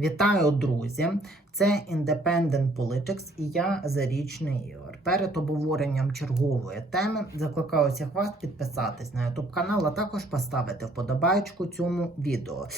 Вітаю, друзі! Це Independent Politics і я Зарічний Ігор. Перед обговоренням чергової теми закликаю всіх вас підписатись на YouTube канал, а також поставити вподобайку цьому відео.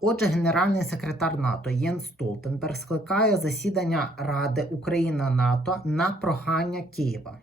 Отже, генеральний секретар НАТО Єн Столтенберг скликає засідання Ради Україна НАТО на прохання Києва.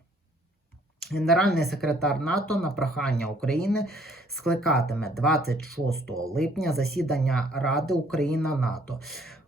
Генеральний секретар НАТО на прохання України скликатиме 26 липня засідання Ради Україна НАТО.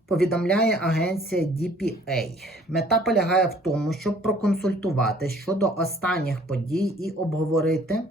Повідомляє агенція DPA. Мета полягає в тому, щоб проконсультувати щодо останніх подій і обговорити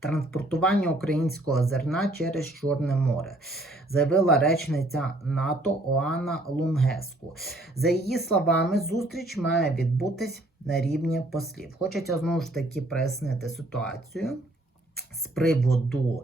транспортування українського зерна через Чорне море, заявила речниця НАТО Оана Лунгеску. За її словами, зустріч має відбутись на рівні послів. Хочеться знову ж таки прояснити ситуацію з приводу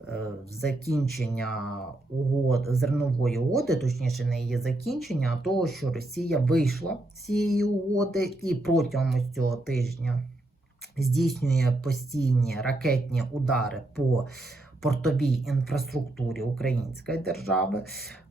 е, закінчення угод зернової угоди, точніше, не її закінчення, а того, що Росія вийшла з цієї угоди і протягом цього тижня здійснює постійні ракетні удари по портовій інфраструктурі Української держави.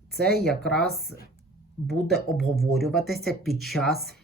Це якраз буде обговорюватися під час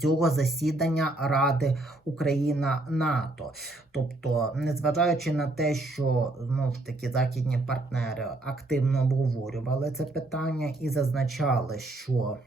цього засідання Ради Україна НАТО. Тобто, незважаючи на те, що знову ж таки західні партнери активно обговорювали це питання і зазначали, що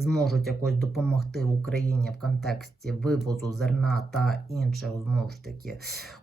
зможуть якось допомогти Україні в контексті вивозу зерна та інших знову ж таки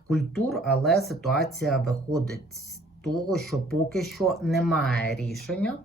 культур, але ситуація виходить з того, що поки що немає рішення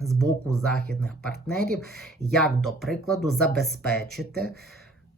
з боку західних партнерів, як до прикладу забезпечити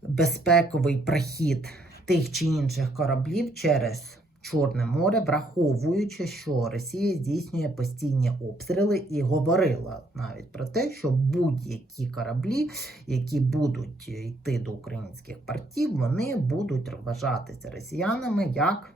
безпековий прохід тих чи інших кораблів через Чорне море, враховуючи, що Росія здійснює постійні обстріли і говорила навіть про те, що будь-які кораблі, які будуть йти до українських портів, вони будуть вважатися росіянами як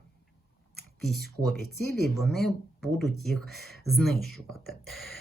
військові цілі, і вони будуть їх знищувати.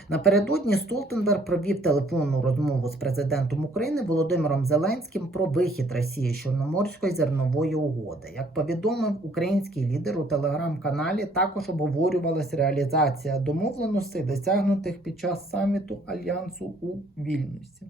Напередодні Столтенберг провів телефонну розмову з президентом України Володимиром Зеленським про вихід Росії з Чорноморської зернової угоди. Як повідомив український лідер у телеграм-каналі, також обговорювалася реалізація домовленостей, досягнутих під час саміту Альянсу у Вільнюсі.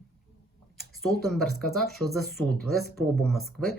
Столтенберг сказав, що засуджує спробу Москви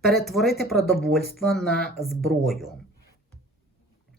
перетворити продовольство на зброю.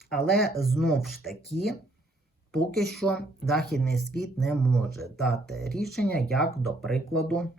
Але знов ж таки, поки що західний світ не може дати рішення, як, до прикладу,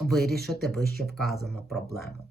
вирішити вище вказану проблему.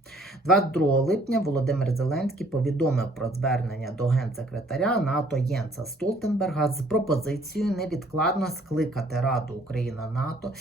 22 липня Володимир Зеленський повідомив про звернення до генсекретаря НАТО Єнса Столтенберга з пропозицією невідкладно скликати Раду Україна НАТО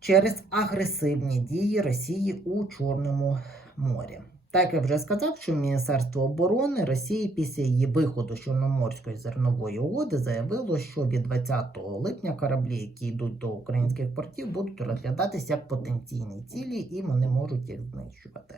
через агресивні дії Росії у Чорному морі. Так я вже сказав, що Міністерство оборони Росії після її виходу з Чорноморської зернової угоди заявило, що від 20 липня кораблі, які йдуть до українських портів, будуть розглядатися як потенційні цілі, і вони можуть їх знищувати.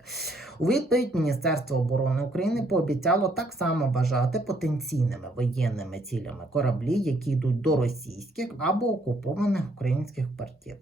У відповідь Міністерство оборони України пообіцяло так само вважати потенційними воєнними цілями кораблі, які йдуть до російських або окупованих українських портів.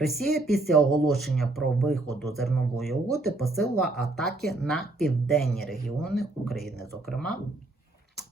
Росія після оголошення про виходу зернової угоди посилила атаки на південні регіони України, зокрема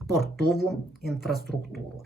портову інфраструктуру.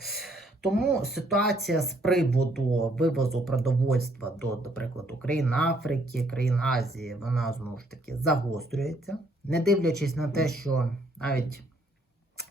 Тому ситуація з приводу вивозу продовольства до, до прикладу, країн Африки, країн Азії, вона знову ж таки загострюється, не дивлячись на те, що навіть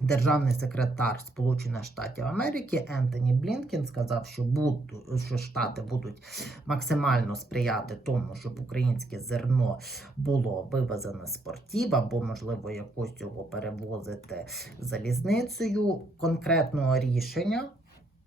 Державний секретар Сполучених Штатів Америки Ентоні Блінкен сказав, що буду, що Штати будуть максимально сприяти тому, щоб українське зерно було вивезене з портів, або, можливо, якось його перевозити залізницею. Конкретного рішення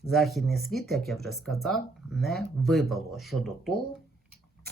Західний світ, як я вже сказав, не вивело щодо того,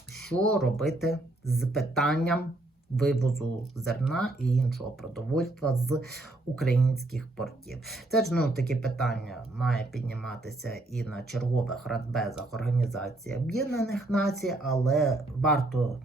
що робити з питанням вивозу зерна і іншого продовольства з українських портів. Це ж ну таке питання має підніматися і на чергових радбезах Організації Об'єднаних Націй, але варто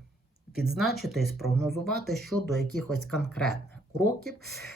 відзначити і спрогнозувати, що до якихось конкретних. Кроків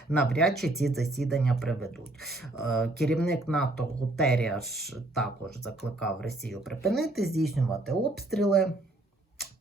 навряд чи ці засідання приведуть. Е, Керівник НАТО Гутеріаш також закликав Росію припинити здійснювати обстріли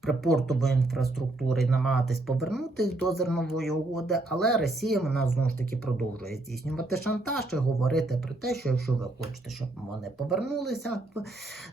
припортової інфраструктури і намагатись повернутись до зернової угоди, але Росія вона знову ж таки продовжує здійснювати шантаж і говорити про те, що якщо ви хочете, щоб вони повернулися в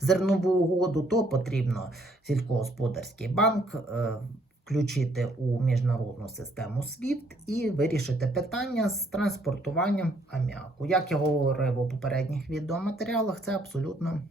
зернову угоду, то потрібно сільськогосподарський банк. е, Включити у міжнародну систему SWIFT і вирішити питання з транспортуванням аміаку. Як я говорив у попередніх відеоматеріалах, це абсолютно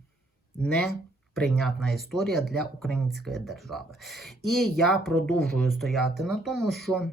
неприйнятна історія для української держави. І я продовжую стояти на тому, що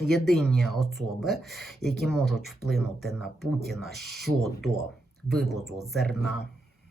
єдині особи, які можуть вплинути на Путіна щодо вивозу зерна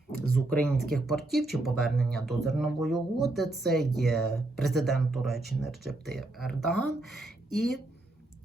з українських портів чи повернення до зернової угоди, це є президент Туреччини Таyyip Ердоган і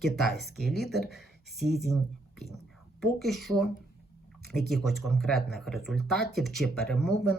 китайський лідер Сі Цзіньпінь. Поки що якихось конкретних результатів чи перемовин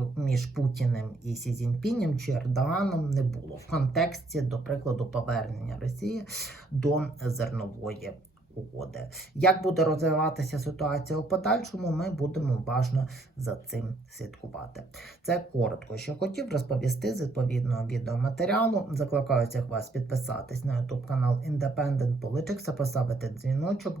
між Путіним і Сі Цзіньпінем чи Ердоганом не було. В контексті, до прикладу, повернення Росії до зернової угоди. Як буде розвиватися ситуація у подальшому, ми будемо уважно за цим слідкувати. Це коротко, що хотів розповісти з відповідного відеоматеріалу. Закликаю всіх вас підписатись на YouTube канал Independent Politics та поставити дзвіночок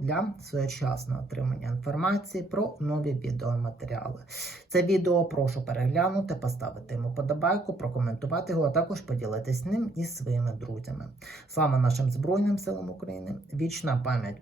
для своєчасного отримання інформації про нові відеоматеріали. Це відео прошу переглянути, поставити йому подобайку, прокоментувати його, а також поділитись ним із своїми друзями. Слава нашим Збройним силам України! Вічна пам'ять